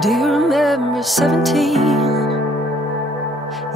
Do you remember 17?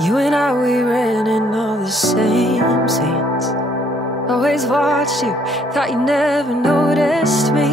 You and I, we ran in all the same scenes. Always watched you, thought you never noticed me.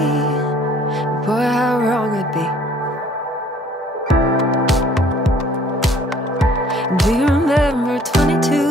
Boy, how wrong I'd be. Do you remember 22?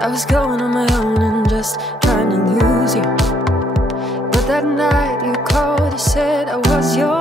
I was going on my own and just trying to lose you. But that night you called, you said I was your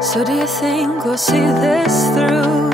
So do you think we'll see this through?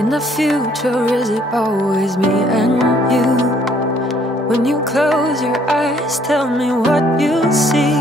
In the future, is it always me and you? When you close your eyes, tell me what you see.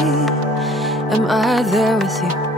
Am I there with you?